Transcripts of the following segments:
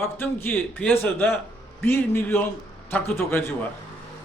Baktım ki piyasada 1 milyon takı tokacı var.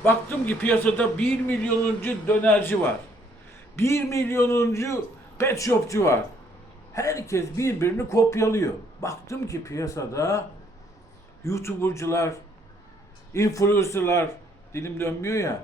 Baktım ki piyasada 1 milyonuncu dönerci var. 1 milyonuncu pet shopçu var. Herkes birbirini kopyalıyor. Baktım ki piyasada YouTuber'cılar, influencer'lar, dilim dönmüyor ya,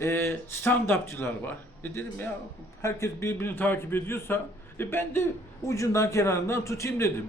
e, stand-upçılar var. E dedim ya herkes birbirini takip ediyorsa e ben de ucundan kenarından tutayım dedim.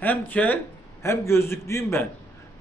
Hem kel hem gözlüklüyüm ben.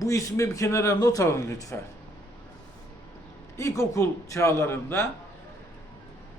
Bu ismi bir kenara not alın lütfen. İlkokul çağlarında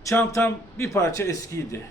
çantam bir parça eskiydi.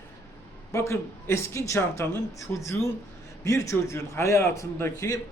Bakın eski çantanın çocuğun bir çocuğun hayatındaki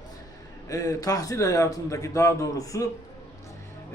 e, tahsil hayatındaki daha doğrusu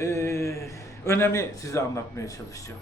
e, önemi size anlatmaya çalışacağım.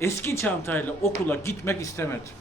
Eski çantayla okula gitmek istemedim.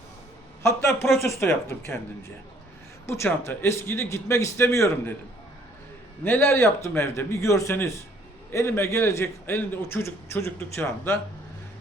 Hatta protesto yaptım kendimce. Bu çanta eskidi gitmek istemiyorum dedim. Neler yaptım evde bir görseniz. Elime gelecek elinde o çocuk çocukluk çağında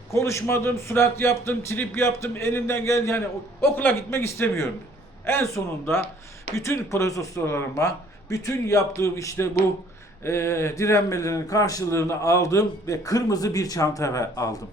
konuşmadım, surat yaptım, trip yaptım, elimden geldi yani okula gitmek istemiyorum. En sonunda bütün protestolarıma, bütün yaptığım işte bu e, direnmelerin karşılığını aldım ve kırmızı bir çanta aldım.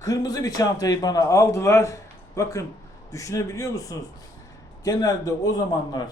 Kırmızı bir çantayı bana aldılar. Bakın düşünebiliyor musunuz? Genelde o zamanlar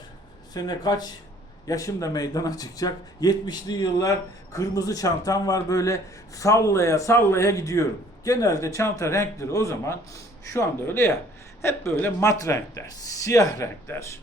sene kaç yaşım da meydana çıkacak. 70'li yıllar kırmızı çantam var böyle sallaya sallaya gidiyorum. Genelde çanta renkleri o zaman şu anda öyle ya. Hep böyle mat renkler, siyah renkler.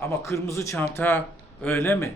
Ama kırmızı çanta öyle mi?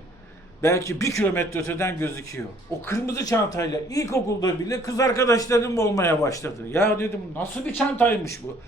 Belki bir kilometre öteden gözüküyor. O kırmızı çantayla ilkokulda bile kız arkadaşlarım olmaya başladı. Ya dedim nasıl bir çantaymış bu?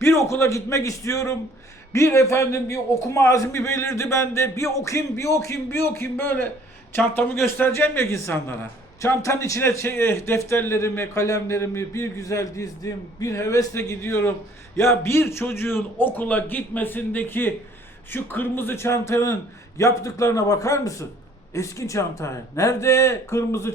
Bir okula gitmek istiyorum. Bir efendim bir okuma azmi belirdi bende. Bir okuyayım, bir okuyayım, bir okuyayım böyle. Çantamı göstereceğim ya insanlara. Çantanın içine şey, eh, defterlerimi, kalemlerimi bir güzel dizdim. Bir hevesle gidiyorum. Ya bir çocuğun okula gitmesindeki şu kırmızı çantanın yaptıklarına bakar mısın? Eski çantaya. Nerede kırmızı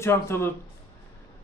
çantalı?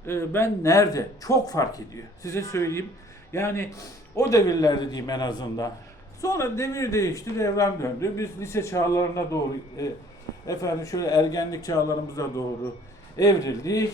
Ee, ben nerede? Çok fark ediyor. Size söyleyeyim. Yani o devirlerde diyeyim en azından. Sonra devir değişti, devran döndü. Biz lise çağlarına doğru, e, efendim şöyle ergenlik çağlarımıza doğru evrildik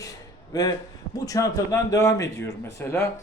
ve bu çantadan devam ediyor mesela.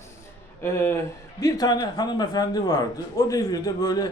Ee, bir tane hanımefendi vardı. O devirde böyle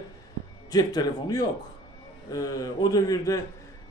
cep telefonu yok. Ee, o devirde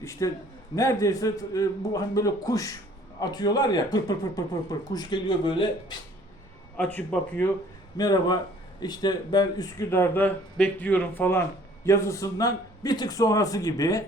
işte neredeyse e, bu hani böyle kuş atıyorlar ya pır pır pır pır pır pır kuş geliyor böyle pist, açıp bakıyor. Merhaba işte ben Üsküdar'da bekliyorum falan yazısından bir tık sonrası gibi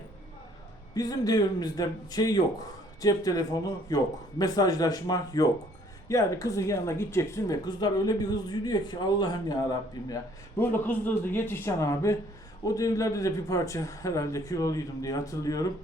bizim devrimizde şey yok. Cep telefonu yok. Mesajlaşma yok. Yani kızın yanına gideceksin ve kızlar öyle bir hızlı yürüyor ki Allah'ım ya Rabbim ya. Böyle hızlı hızlı yetişeceksin abi. O devirlerde de bir parça herhalde kiloluydum diye hatırlıyorum.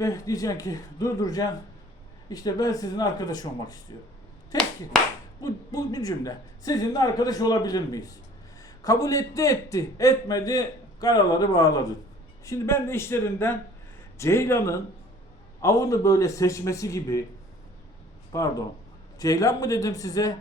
Ve diyeceksin ki durduracaksın. İşte ben sizin arkadaş olmak istiyorum. Tek bu, bu bir cümle. Sizinle arkadaş olabilir miyiz? Kabul etti etti. Etmedi karaları bağladı. Şimdi ben de işlerinden Ceylan'ın avını böyle seçmesi gibi pardon Ceylan mı dedim size?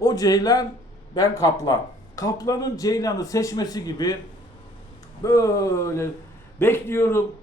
O Ceylan ben Kaplan. Kaplan'ın Ceylan'ı seçmesi gibi böyle bekliyorum.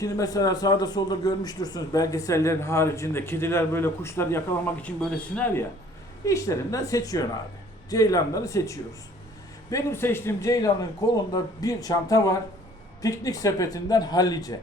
Şimdi mesela sağda solda görmüştürsünüz belgesellerin haricinde kediler böyle kuşları yakalamak için böyle siner ya. İşlerinden seçiyorsun abi. Ceylanları seçiyoruz. Benim seçtiğim Ceylan'ın kolunda bir çanta var. Piknik sepetinden hallice.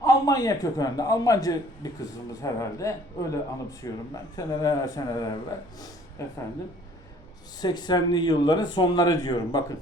Almanya kökenli, Almanca bir kızımız herhalde. Öyle anımsıyorum ben. Seneler seneler evvel. Efendim. 80'li yılların sonları diyorum bakın.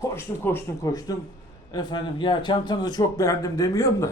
Koştum koştum koştum. Efendim ya çantanızı çok beğendim demiyorum da.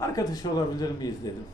Arkadaş olabilir miyiz dedim.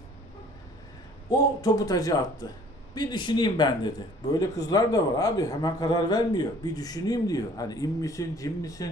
O topu tacı attı. Bir düşüneyim ben dedi. Böyle kızlar da var abi hemen karar vermiyor. Bir düşüneyim diyor. Hani in misin, cin misin?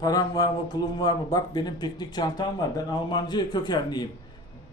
Param var mı, pulum var mı? Bak benim piknik çantam var. Ben Almancı kökenliyim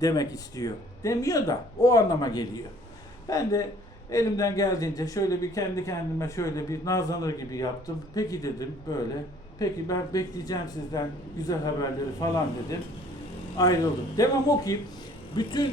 demek istiyor. Demiyor da o anlama geliyor. Ben de elimden geldiğince şöyle bir kendi kendime şöyle bir nazlanır gibi yaptım. Peki dedim böyle. Peki ben bekleyeceğim sizden güzel haberleri falan dedim. Ayrıldım. Demem o ki bütün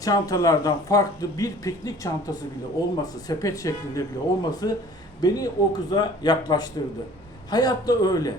çantalardan farklı bir piknik çantası bile olması, sepet şeklinde bile olması beni o kıza yaklaştırdı. Hayatta öyle.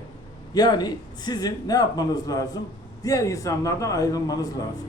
Yani sizin ne yapmanız lazım? diğer insanlardan ayrılmanız lazım.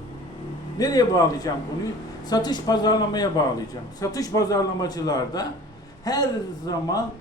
Nereye bağlayacağım konuyu? Satış pazarlamaya bağlayacağım. Satış pazarlamacılarda her zaman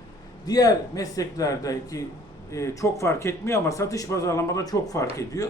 diğer mesleklerdeki e, çok fark etmiyor ama satış pazarlamada çok fark ediyor.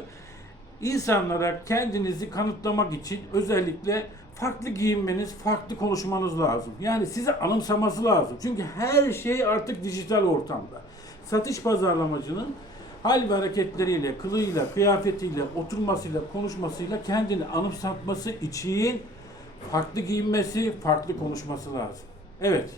İnsanlara kendinizi kanıtlamak için özellikle farklı giyinmeniz, farklı konuşmanız lazım. Yani size anımsaması lazım. Çünkü her şey artık dijital ortamda. Satış pazarlamacının hal ve hareketleriyle, kılığıyla, kıyafetiyle, oturmasıyla, konuşmasıyla kendini anımsatması için farklı giyinmesi, farklı konuşması lazım. Evet.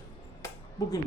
Bugün